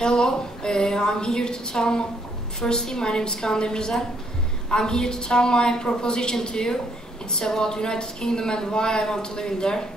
Uh, firstly, my name is Kaan Demirzen. I'm here to tell my proposition to you. It's about United Kingdom and why I want to live in there.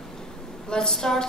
Let's start.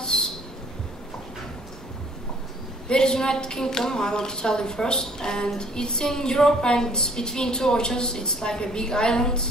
Where is United Kingdom? I want to tell you first. And it's in Europe and it's between two oceans. It's like a big island.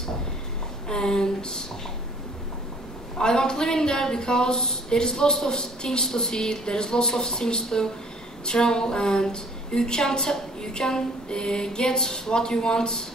And I want to live in there because there is lots of things to see. There is lots of things to travel and you can you can uh, get what you want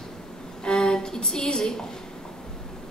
and it's easy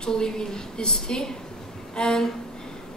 to live in this city. And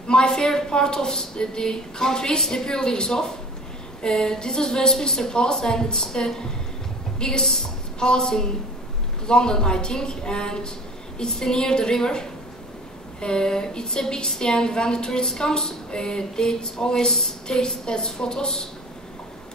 my favorite part of the, country is the buildings of uh, this is Westminster Palace and it's the biggest palace in London I think and it's near the river. Uh, it's a big city and when the tourists comes uh, they always take as photos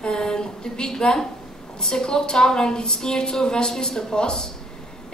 and the Big Ben. It's a clock tower and it's near to Westminster Palace.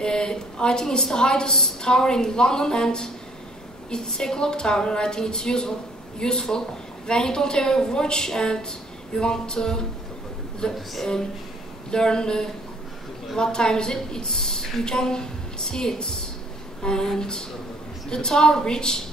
Uh, I think it's the highest tower in London and it's a clock tower. I think it's useful. Useful when you don't have a watch and you want to um, learn uh, what time is it. It's you can see it and the Tower Bridge.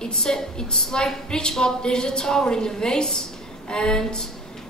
It's a it's like bridge, but there is a tower in the base and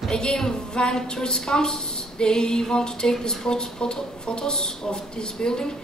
Again, when tourists comes, they want to take these photo photos of this building,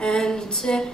and it's uh,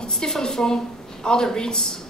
it's different from other breeds.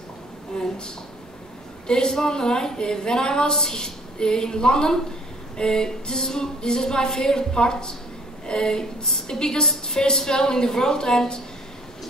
And there is one I, uh, when I was uh, in London, uh, this is this is my favorite part. Uh, it's the biggest Ferris wheel in the world, and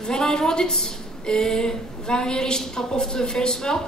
when I rode it, uh, when we reached the top of the Ferris wheel,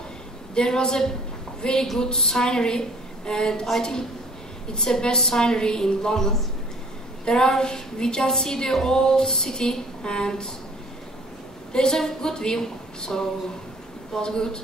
there was a very good scenery and I think it's the best scenery in London. There are, we can see the old city and there's a good view, so it was good.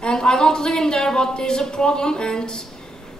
And I want to live in there, but there's a problem and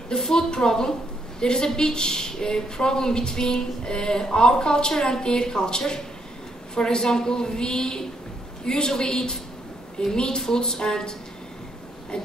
the food problem. There is a big uh, problem between uh, our culture and their culture. For example, we usually eat uh, meat foods and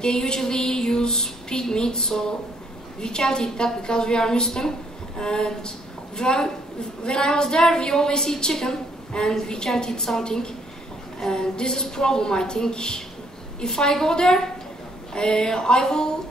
they usually use pig meat, so we can't eat that because we are Muslim. And when, when I was there, we always eat chicken, and we can't eat something. And this is problem, I think. If I go there, uh, I will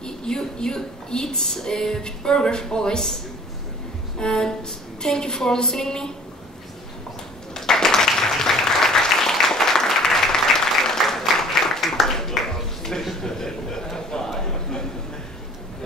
you you eat uh, burger always. And thank you for listening me.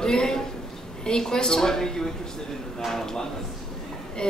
Do you have any questions? So what made you interested in uh, London? Uh,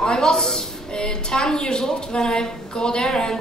I was uh, 10 years old when I go there and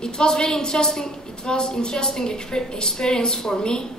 it was very interesting. It was interesting experience for me.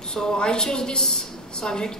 So I chose this subject.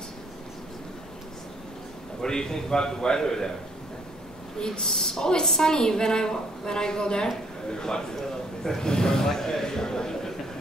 What do you think about the weather there? It's always sunny when I when I go there.